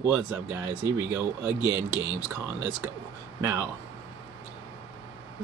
What's up, guys? Here we go again. Gamescom. Let's go. Now,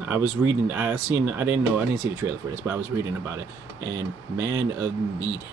I was reading. I seen. I didn't know. I didn't see the trailer for this, but I was reading about it. And Man of Medan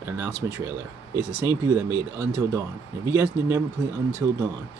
announcement trailer. It's the same people that made Until Dawn. If you guys did never play Until Dawn,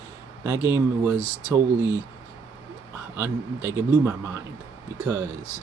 that game was totally un, like it blew my mind because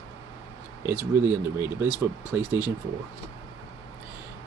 it's really underrated. But it's for PlayStation 4.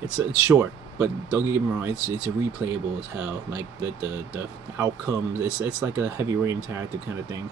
It's it's short, but don't get me wrong. It's it's replayable as hell. Like the the, the outcomes. It's it's like a heavy rain interactive kind of thing.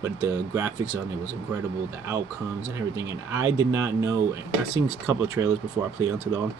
But the graphics on it was incredible. The outcomes and everything. And I did not know. I seen a couple of trailers before I played Until Dawn,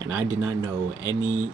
and I did not know anything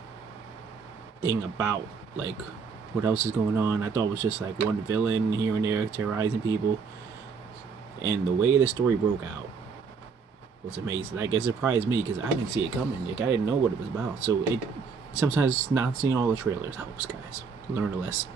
about like what else is going on. I thought it was just like one villain here and there terrorizing people. And the way the story broke out was amazing. Like it surprised me because I didn't see it coming. Like I didn't know what it was about. So it sometimes not seeing all the trailers helps, guys. Learn a lesson.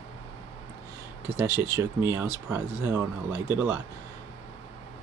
Cause that shit shook me. I was surprised as hell, and I liked it a lot.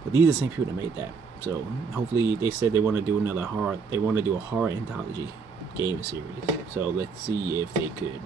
But these are the same people that made that. So hopefully they said they want to do another horror. They want to do a horror anthology game series. So let's see if they could.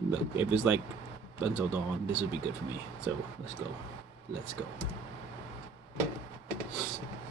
Look, if it's like Until Dawn, this would be good for me. So let's go. Let's go.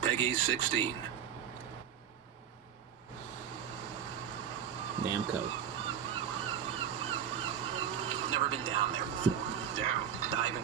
PEGI 16. Namco. Never been down there before. Down. Diving.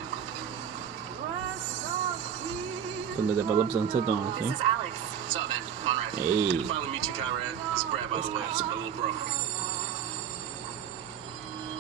From the developers Until Dawn. This Okay. is Alex. What's up, man? Conrad. Hey. Finally meet you, Conrad. It's Brad, by the way. My little bro.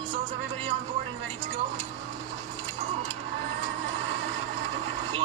So is everybody on board and ready to go?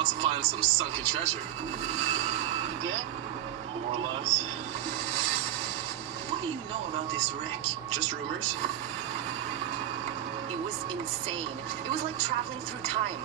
Who to find some sunken treasure? You good? More or less. What do you know about this wreck? Just rumors. It was insane. It was like traveling through time.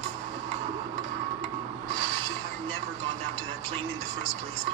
Should have never gone down to that plane in the first place.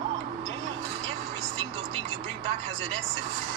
Oh, damn. Every single thing you bring back has an essence.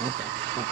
What the fuck?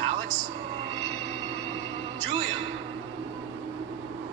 Alex? Julia?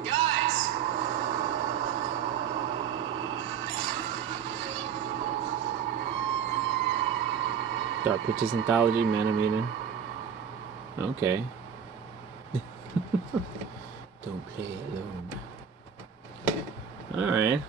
Guys! Dark Pictures Anthology, Man of Medan. Okay. Don't play it alone. Alright.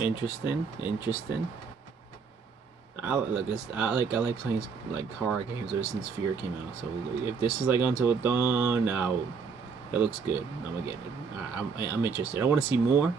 Interesting. Interesting. I. It's, I like. I like playing like horror games ever since Fear came out. So if this is like Until Dawn, now it looks good. I'm gonna get it. I, I'm. I'm interested. I want to see more,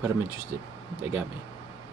but I'm interested. They got me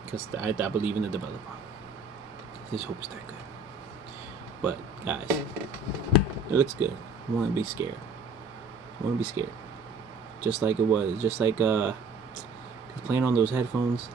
because I, I believe in the developer. Let's hope it's that good. But guys, it looks good. I want to be scared. I want to be scared. Just like it was. Just like uh, playing on those headphones,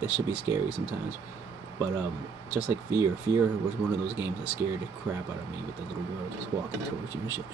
that should be scary sometimes. But um, just like Fear, Fear was one of those games that scared the crap out of me with the little girl just walking towards you and shit.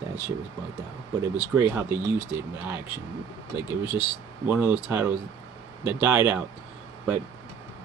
That shit was bugged out. But it was great how they used it with action. Like it was just one of those titles that died out, but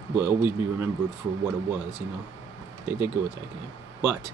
will always be remembered for what it was. You know, they did good with that game. But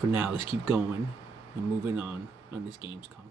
for now, let's keep going and moving on on this game's Gamescom